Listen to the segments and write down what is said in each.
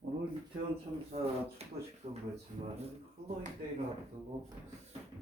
오늘 이태원 참사 추도식도 그렇지만 할로윈데이를 앞두고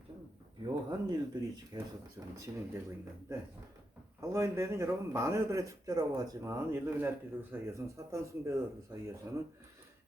좀 묘한 일들이 계속 좀 진행되고 있는데 할로윈데이는 여러분 마녀들의 축제라고 하지만 일루미나티들 사이에서는 사탄 숭배자들 사이에서는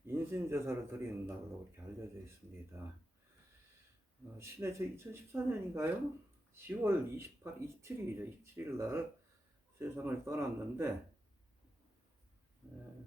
인신 제사를 드리는 날로 그렇게 알려져 있습니다. 어, 신의 저 2014년인가요? 10월 28, 27일이죠. 27일 날 세상을 떠났는데 에,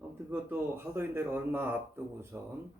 아무튼 그것도 할로윈데이를 얼마 앞두고선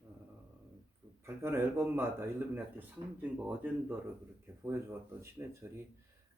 어, 그 발표하는 앨범마다 일루미나티 상징과 어젠더를 그렇게 보여주었던 신해철이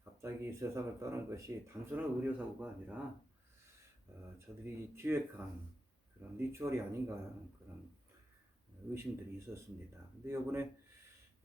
갑자기 세상을 떠난 것이 단순한 의료사고가 아니라 어, 저들이 기획한 그런 리추얼이 아닌가 하는 그런 의심들이 있었습니다. 근데 이번에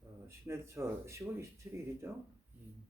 어, 신해철 10월 27일이죠. 음.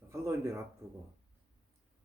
어, 할로윈데이를 앞두고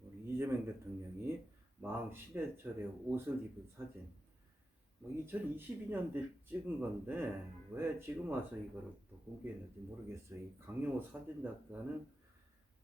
우리 이재명 대통령이 마음 신해철의 옷을 입은 사진. 뭐 2022년도에 찍은 건데 왜 지금 와서 이거를 또 공개했는지 모르겠어요. 이 강용호 사진 작가는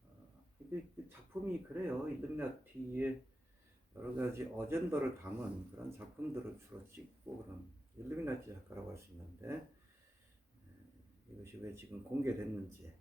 어, 이게 그 작품이 그래요. 일루미나티의 여러 가지 어젠더를 담은 그런 작품들을 주로 찍고 그런 일루미나티 작가라고 할 수 있는데 에, 이것이 왜 지금 공개됐는지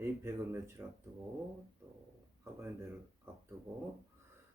에이펙을 며칠 앞두고 또 하바인데를 앞두고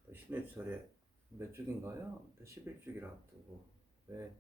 또 신해철의 몇 주기인가요? 또 11주기를 앞두고 왜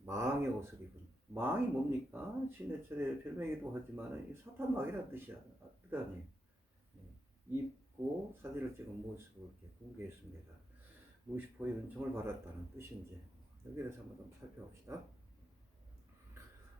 마왕의 옷을 입은 마왕이 뭡니까? 신해철의 별명이기도 하지만 이 사탄 마귀라는 뜻이 뜻 아니에요. 예, 입고 사진을 찍은 모습을 이렇게 공개했습니다. 무시포의 은총을 받았다는 뜻인지 여기에 대해서 한번 좀 살펴봅시다.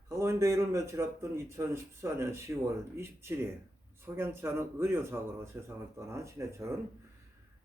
할로윈데이를 며칠 앞둔 2014년 10월 27일 석연치 않은 의료사고로 세상을 떠난 신해철은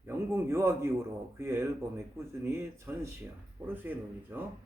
영국 유학 이후로 그의 앨범에 꾸준히 전시한 포르스의 눈이죠.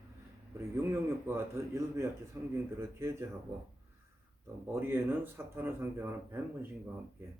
그리고 666과 같은 일루미나티 상징들을 게재하고 또 머리에는 사탄을 상징하는 뱀 문신과 함께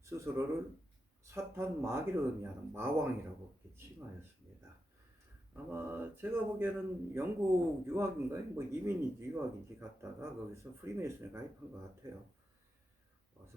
스스로를 사탄 마귀를 의미하는 마왕이라고 칭하였습니다. 아마 제가 보기에는 영국 유학인가요? 뭐 이민인지 유학인지 갔다가 거기서 프리메이슨에 가입한 것 같아요.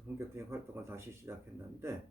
본격적인 활동을 다시 시작했는데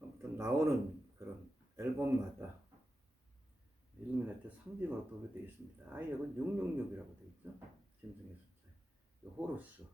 아무튼 나오는 그런 앨범마다 일루미나티 상징으로 도배되어 있습니다. 아, 이건 666이라고 되어 있죠? 짐승의 숫자. 호루스,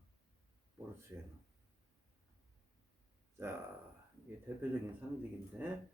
호루스의 눈. 자, 이게 대표적인 상징인데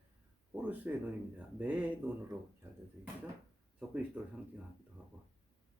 호루스의 눈입니다. 매의 이렇게 알려져 있죠? 적그리스도를 상징하기도 하고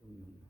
666.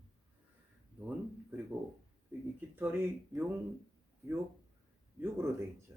눈 그리고 여기 깃털이 6, 6, 6으로 되어 있죠.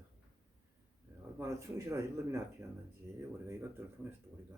네, 얼마나 충실한 일루미나티였는지 우리가 이것들을 통해서도 우리가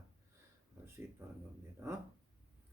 알 수 있다는 겁니다.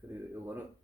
그리고 이거는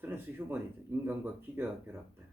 트랜스 휴머니즘, 인간과 기계가 결합된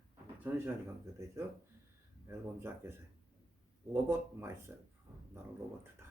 전시안이 강조되죠. 앨범 자켓에 로봇 마이셀프, 나는 로봇이다.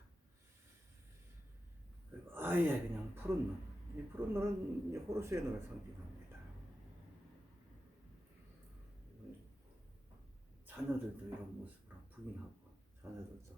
그리고 아예 그냥 푸른 눈, 이 푸른 눈은 호르스의 눈을 상징합니다. 자녀들도 이런 모습으로 부인하고 자녀들도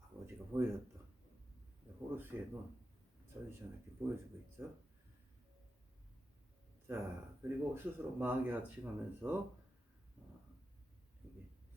아버지가 보여줬던 호르스의 눈 전시안 이렇게 보여주고 있죠. 자 그리고 스스로 마귀라 칭하면서 어,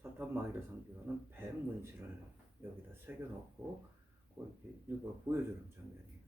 사탄 마귀를 상징하는 뱀 문신을 여기다 새겨놓고 그 이렇게 일부러 보여주는 장면이에요.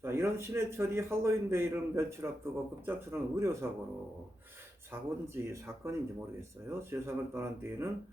자 이런 신해철이 할로윈데이를 며칠 앞두고 급작스러운 의료사고로 사고인지 사건인지 모르겠어요. 세상을 떠난 뒤에는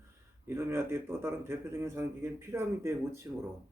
일루미나티의 또 다른 대표적인 상징인 피라미드의 무침으로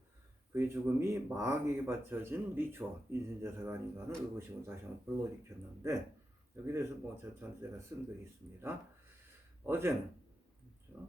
그의 죽음이 마귀에게 바쳐진 리추얼 인신제사가 아닌가 하는 의구심을 다시 한번 불러일으켰는데 여기에 대해서 뭐 저찬 제가 쓴 글이 있습니다. 어제는 그렇죠? 어,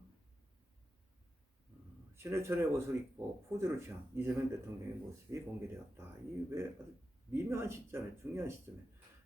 신해철의 옷을 입고 포즈를 취한 이재명 대통령의 모습이 공개되었다. 이 왜 아주 미묘한 시점에 중요한 시점에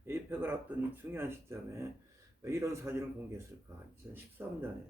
에이펙을 앞둔 이 중요한 시점에 왜 이런 사진을 공개했을까? 2013년에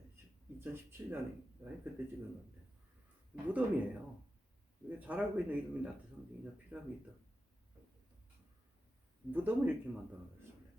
2017년에 그때 찍은 건데 무덤이에요. 이게 잘 알고 있는 이름이 나트 성경이죠 피라미드. 무덤을 이렇게 만들어 놨습니다.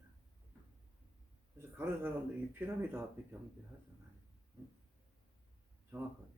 그래서 가는 사람들이 이 피라미드 앞에 경배하잖아요. 응? 정확하게.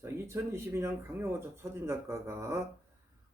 자, 2022년 강영호 사진 작가가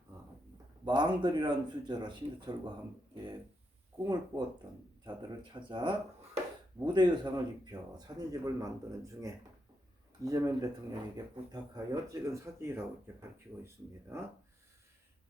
어, 마왕들이라는 주제로 신주철과 함께 꿈을 꾸었던 자들을 찾아 무대 의상을 입혀 사진집을 만드는 중에 이재명 대통령에게 부탁하여 찍은 사진이라고 이렇게 밝히고 있습니다.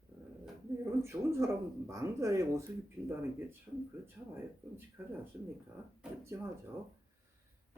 어, 근데 여러분 죽은 사람 망자의 옷을 입힌다는 게 참 그렇잖아요. 끔찍하지 않습니까? 찜찜하죠.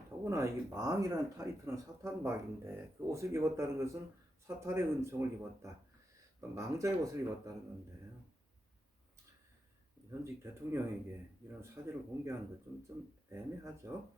더구나 이 망이라는 타이틀은 사탄막인데 그 옷을 입었다는 것은 사탄의 은총을 입었다. 망자의 옷을 입었다는 건데요. 현직 대통령에게 이런 사진을 공개하는 것좀 좀 애매하죠.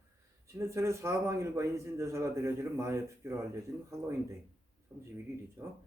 신해철의 사망일과 인신대사가 드려지는 마의 특기로 알려진 할로윈데이 31일이죠.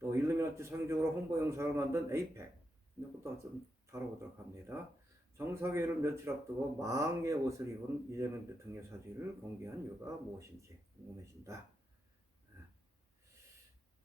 또 일루미나티 상징으로 홍보 영상을 만든 에이펙 이것부터 좀 다뤄보도록 합니다. 정사회를 며칠 앞두고 망의 옷을 입은 이재명 대통령 사진을 공개한 이유가 무엇인지 궁금해진다. 아,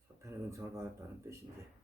사탄의 은총을 받았다는 뜻인지.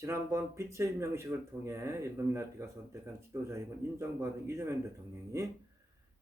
지난번 빛의 임명식을 통해 일루미나티가 선택한 지도자임을 인정받은 이재명 대통령이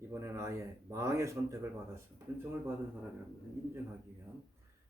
이번에는 아예 망의 선택을 받아서 은총을 받은 사람이라는 것을 인정하기 위한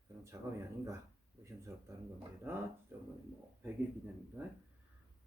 그런 자감이 아닌가 의심스럽다는 겁니다. 지난번에 뭐 100일 기념인가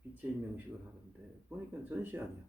빛의 임명식을 하는데 보니까 전시 아니야.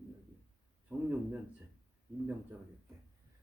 여기 정육면체 임명장을 이렇게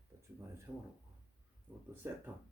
또 중간에 세워놓고 이것도 세터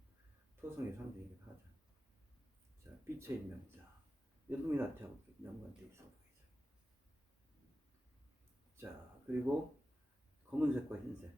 토성의 상징이기도 하죠. 자 빛의 임명자 일루미나티하고 연관되어 있어 보이죠. 자 그리고 검은색과 흰색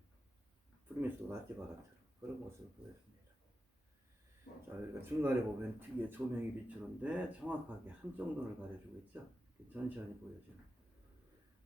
프리미스 라지바라처럼 그런 모습을 보였습니다. 자 여기가 중간에 보면 특유의 조명이 비추는데 정확하게 한쪽 눈을 가려주고 있죠. 전시안이 보여지는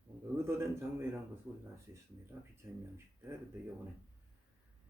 뭔가 의도된 장면이라는 것을 우리가 알 수 있습니다. 빛의 명식 때 근데 이번에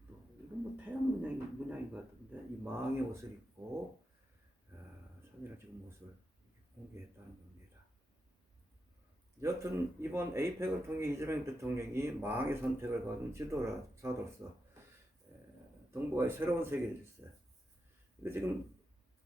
또 이건 뭐 태양 문양이 문양인 것 같은데 이 망의 옷을 입고 아, 사진을 찍은 모습을 공개했다는 겁니다. 여튼 이번 에이펙을 통해 이재명 대통령이 망의 선택을 받은 지도자로서 동북아의 새로운 세계를 질서요. 이거 지금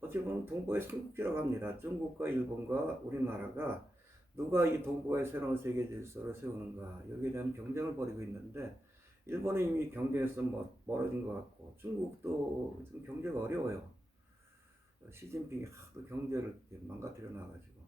어찌 보면 동북아의 삼국지라고 합니다. 중국과 일본과 우리나라가 누가 이 동북아의 새로운 세계 질서를 세우는가 여기에 대한 경쟁을 벌이고 있는데 일본은 이미 경쟁에서 뭐 멀어진 것 같고 중국도 지금 경제가 어려워요. 시진핑이 하도 경제를 망가뜨려 놔가지고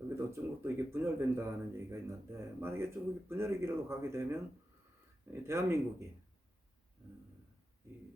여기도 중국도 이게 분열된다는 얘기가 있는데 만약에 중국이 분열의 길로 가게 되면 대한민국이 이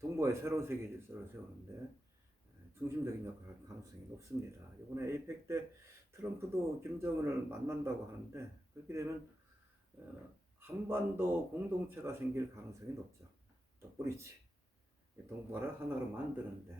동북아의 새로운 세계 질서를 세우는데 중심적인 역할을 할 가능성이 높습니다. 이번에 에이펙 때 트럼프도 김정은을 만난다고 하는데 그렇게 되면 한반도 공동체가 생길 가능성이 높죠. 또 브리치 동북아를 하나로 만드는데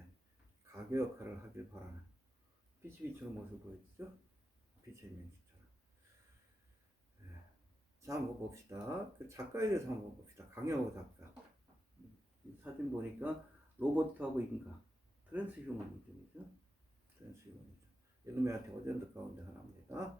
가교 역할을 하길 바라는 빛이 비추는 모습을 보여주죠. 빛의 명식처럼. 자, 한번 봅시다. 그 작가에 대해서 한번 봅시다. 강영호 작가. 이 사진 보니까 로봇하고 인가. 트랜스 휴머니즘이죠. 트랜스 휴머니즘. 일루미나티 오젠드 가운데 하나입니다.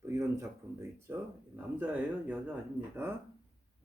또 이런 작품도 있죠. 남자예요, 여자 아닙니다.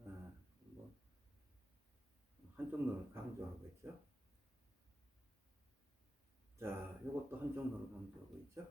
아, 뭐 한쪽 눈을 강조하고 있죠. 자, 이것도 눈을 강조하고 있죠.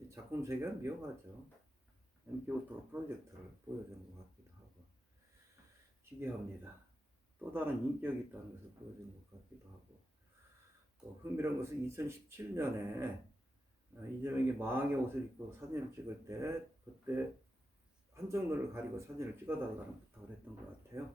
이 작품 세계가 묘하죠. MK오토 프로젝트를 보여주는 것 같기도 하고 기괴합니다. 또 다른 인격이 있다는 것을 보여주는 것 같기도 하고 또 흥미로운 것은 2017년에 이재명이 망의 옷을 입고 사진을 찍을 때 그때 눈을 가리고 사진을 찍어달라는 부탁을 했던 것 같아요.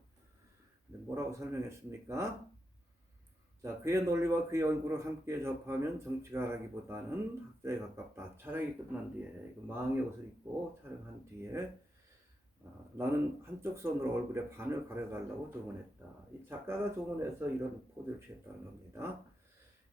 근데 뭐라고 설명했습니까? 자, 그의 논리와 그의 얼굴을 함께 접하면 정치가라기보다는 학자에 가깝다. 촬영이 끝난 뒤에 그 망의 옷을 입고 촬영한 뒤에 어, 나는 한쪽 손으로 얼굴에 반을 가려달라고 조언했다. 이 작가가 조언해서 이런 포즈를 취했다는 겁니다.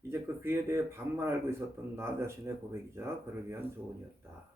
이제 그 그에 대해 반만 알고 있었던 나 자신의 고백이자 그를 위한 조언이었다.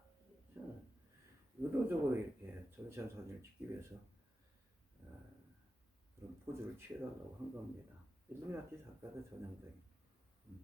자, 의도적으로 이렇게 전시한 사진을 찍기 위해서 어, 그런 포즈를 취해달라고 한 겁니다. 일루미나티 작가들 전형적인. 음.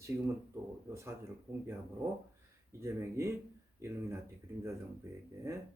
지금은 또 이 사진을 공개함으로 이재명이 일루미나티 그림자 정부에게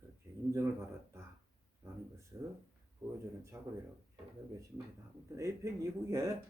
그렇게 인정을 받았다라는 것을 보여주는 작업이라고 여겨집니다. 아무튼 에이펙 이후에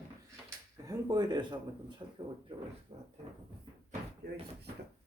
그 행보에 대해서 한번 좀 살펴볼 필요가 있을 것 같아요. 깨어 있읍시다.